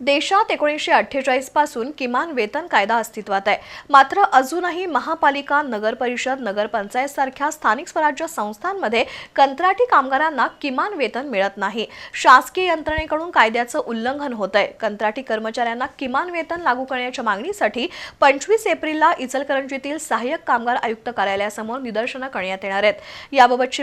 देशात एकोणीसशे अठ्ठेचाळीसपासून किमान वेतन कायदा अस्तित्वात आहे. मात्र अजूनही महापालिका नगर परिषद नगरपंचायत सारख्या स्थानिक स्वराज्य संस्थांमध्ये कंत्राटी कामगारांना किमान वेतन मिळत नाही. शासकीय यंत्रणेकडून कायद्याचं उल्लंघन होत आहे कंत्राटी कर्मचाऱ्यांना किमान वेतन लागू करण्याच्या मागणीसाठी पंचवीस एप्रिलला इचलकरंजीतील सहाय्यक कामगार आयुक्त कार्यालयासमोर निदर्शनं करण्यात येणार आहेत. याबाबतची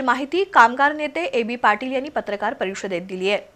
माहिती कामगार नेते ए बी पाटील यांनी पत्रकार परिषदेत दिली आहे.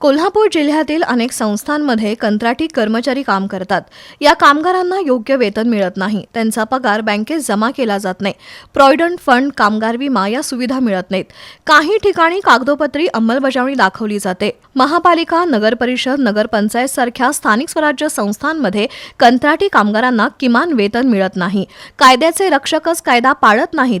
कोल्हापूर जिल्ह्यातील अनेक संस्थांमध्ये कंत्राटी कर्मचारी काम करतात. या कामगारांना योग्य वेतन मिळत नाही. त्यांचा पगार बँकेत जमा केला जात नाही. प्रॉव्हिडंट फंड कामगार विमा या सुविधा मिळत नाहीत. काही ठिकाणी कागदोपत्री अंमलबजावणी दाखवली जाते. महापालिका नगरपरिषद नगरपंचायत सारख्या स्थानिक स्वराज्य संस्थांमध्ये कंत्राटी कामगारांना किमान वेतन मिळत नाही. कायद्याचे रक्षकच कायदा पाळत नाहीत.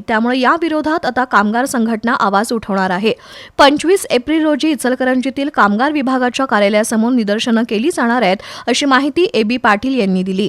त्यामुळे या विरोधात आता कामगार संघटना आवाज उठवणार आहे. पंचवीस एप्रिल रोजी इचलकरंजीतील कामगार विभागाच्या कार्यालयासमोर निदर्शनं केली जाणार आहेत अशी माहिती ए बी पाटील यांनी दिली.